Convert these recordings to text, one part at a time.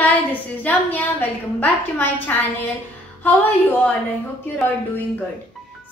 guys, this is Ramya. Welcome back to my channel. How are you all? I hope you're all doing good.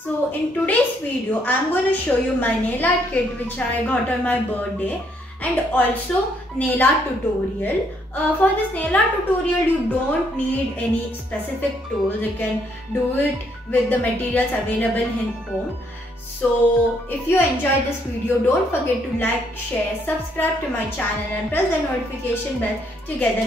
So in today's video, I'm going to show you my nail art kit which I got on my birthday and also nail art tutorial. Uh, for this nail art tutorial, you don't need any specific tools. You can do it with the materials available in home. So if you enjoyed this video, don't forget to like, share, subscribe to my channel and press the notification bell to get the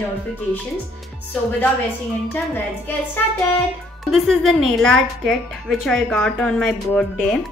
notifications. So without wasting any time, let's get started. This is the nail art kit which I got on my birthday.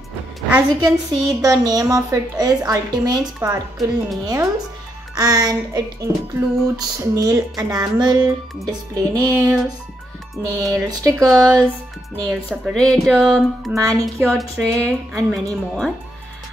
As you can see, the name of it is Ultimate Sparkle Nails and it includes nail enamel, display nails, nail stickers, nail separator, manicure tray and many more.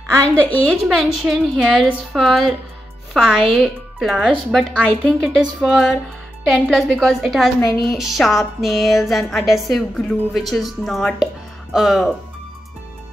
And the age mentioned here is for 5 plus but I think it is for 10 plus because it has many sharp nails and adhesive glue which is not uh,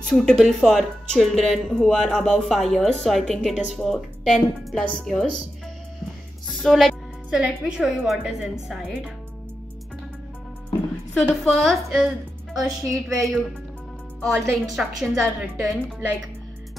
suitable for children who are above 5 years. So I think it is for 10 plus years. So let so let me show you what is inside. So the first is a sheet where you all the instructions are written. Like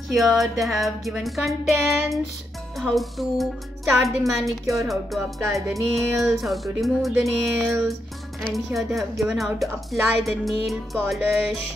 here they have given contents how to start the manicure how to apply the nails how to remove the nails. And here they have given how to apply the nail polish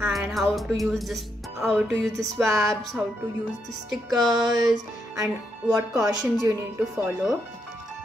and how to use this how to use the swabs how to use the stickers and what cautions you need to follow.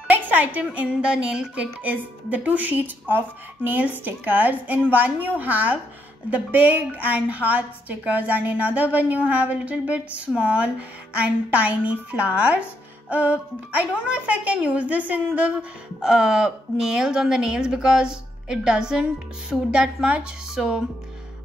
Next item in the nail kit is the two sheets of nail stickers. In one you have the big and hard stickers and in other one you have a little bit small and tiny flowers. Uh, I don't know if I can use this in the uh, nails on the nails because it doesn't suit that much so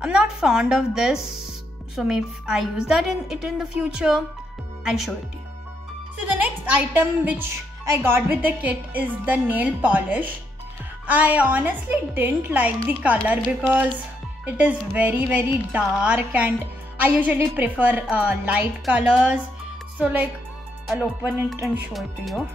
I'm not fond of this so maybe I use that in it in the future I'll show it to you. So the next item which I got with the kit is the nail polish. I honestly didn't like the color because it is very very dark and I usually prefer uh, light colors. So like I'll open it and show it to you.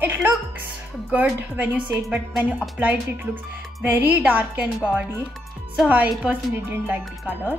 It looks good when you see it but when you apply it it looks very dark and gaudy so I personally didn't like the color.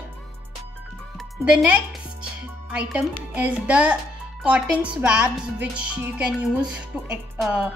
The next item is the cotton swabs which you can use to uh,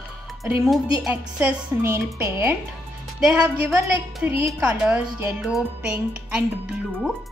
remove the excess nail paint. They have given like three colors yellow pink and blue.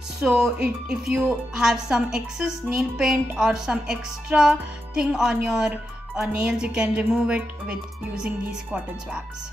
So it, if you have some excess nail paint or some extra thing on your uh, nails you can remove it with using these cotton swabs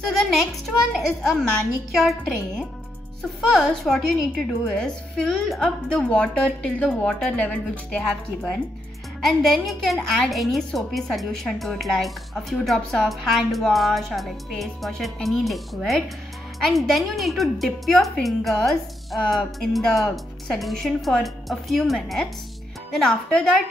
so the next one is a manicure tray. So first what you need to do is fill up the water till the water level which they have given. And then you can add any soapy solution to it like a few drops of hand wash or like face wash or any liquid. And then you need to dip your fingers uh, in the solution for a few minutes. Then after that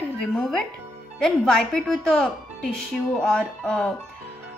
remove it. Then wipe it with a tissue or a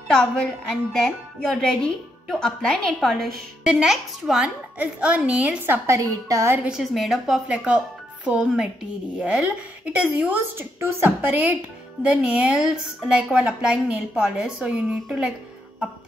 towel and then you're ready to apply nail polish. The next one is a nail separator which is made up of like a foam material. It is used to separate the nails like while applying nail polish. So you need to like up,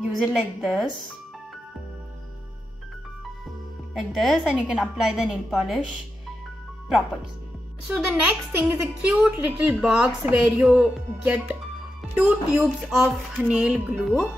use it like this. Like this and you can apply the nail polish properly. So the next thing is a cute little box where you get two tubes of nail glue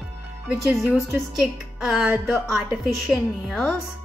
which is used to stick uh, the artificial nails.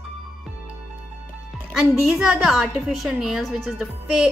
And these are the artificial nails which is the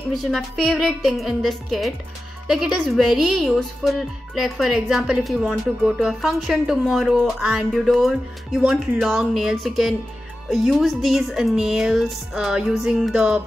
which is my favorite thing in this kit. Like it is very useful like for example if you want to go to a function tomorrow and you don't you want long nails you can use these uh, nails uh, using the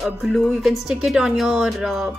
uh, glue. You can stick it on your uh,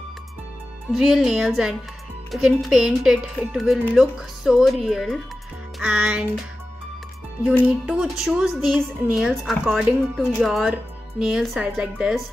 real nails and you can paint it. It will look so real. And you need to choose these nails according to your nail size. Like this.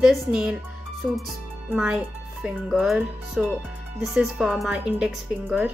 This nail suits my finger. So this is for my index finger.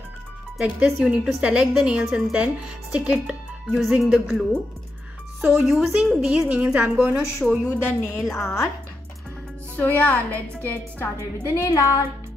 Like this you need to select the nails and then stick it using the glue. So using these nails i'm going to show you the nail art. So yeah let's get started with the nail art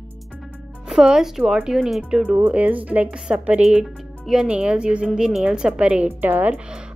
first what you need to do is like separate your nails using the nail separator.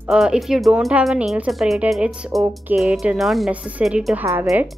Uh, if you don't have a nail separator it's okay. It is not necessary to have it.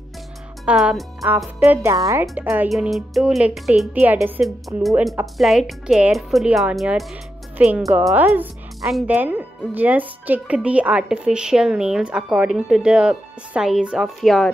Um, after that uh, you need to like take the adhesive glue and apply it carefully on your fingers. And then just stick the artificial nails according to the size of your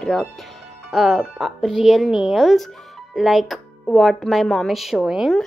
uh, uh, real nails. Like what my mom is showing.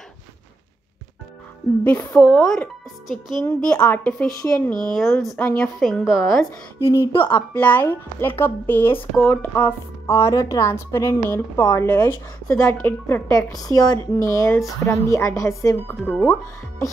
Before sticking the artificial nails on your fingers you need to apply like a base coat of or a transparent nail polish so that it protects your nails from the adhesive glue.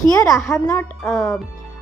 Here i have not uh,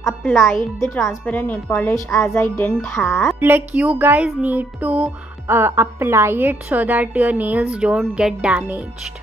applied the transparent nail polish as i didn't have. Like you guys need to uh, apply it so that your nails don't get damaged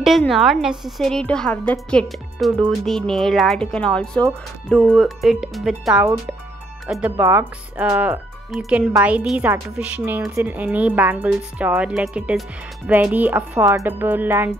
it is not necessary to have the kit to do the nail art. You can also do it without uh, the box. Uh, you can buy these artificial nails in any bangle store. Like it is very affordable and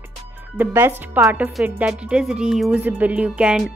the best part of it that it is reusable. You can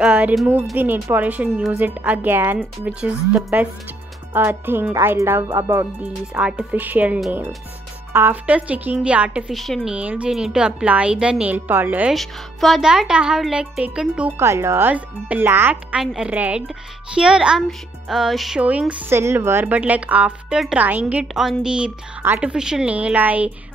uh, remove the nail polish and use it again which is the best uh, thing i love about these artificial nails after sticking the artificial nails you need to apply the nail polish. For that i have like taken two colors black and red. Here i'm uh, showing silver but like after trying it on the artificial nail i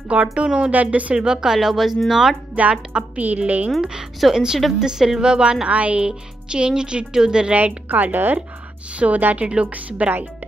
got to know that the silver color was not that appealing. So instead of the silver one i changed it to the red color so that it looks bright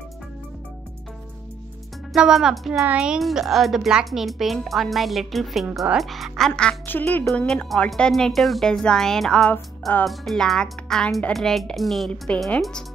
now i'm applying uh, the black nail paint on my little finger. I'm actually doing an alternative design of uh, black and red nail paints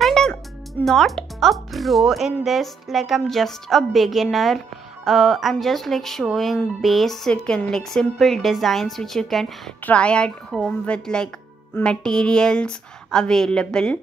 and i'm not a pro in this like i'm just a beginner. Uh, i'm just like showing basic and like simple designs which you can try at home with like materials available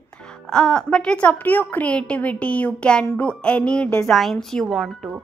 uh, but it's up to your creativity. You can do any designs you want to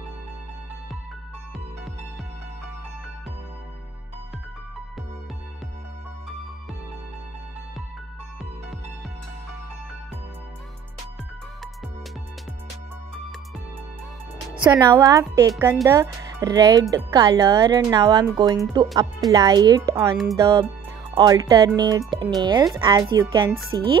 so now i have taken the red color. And now i'm going to apply it on the alternate nails as you can see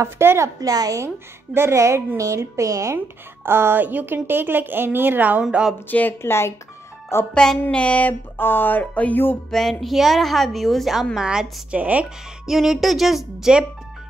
after applying the red nail paint uh, you can take like any round object like a pen nib or a u pen. Here i have used a matchstick you need to just dip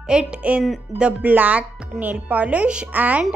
it in the black nail polish and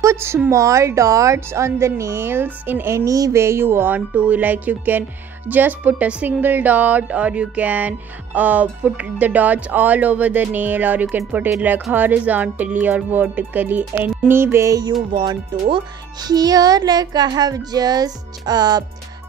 put small dots on the nails in any way you want to. Like you can just put a single dot or you can uh, put the dots all over the nail or you can put it like horizontally or vertically any way you want to. Here like i have just uh,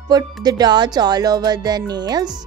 put the dots all over the nails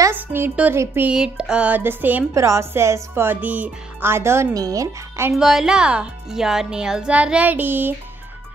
just need to repeat uh, the same process for the other nail. And voila your nails are ready.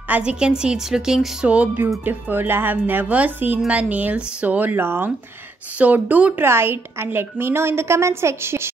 As you can see it's looking so beautiful. I have never seen my nails so long. So do try it and let me know in the comment section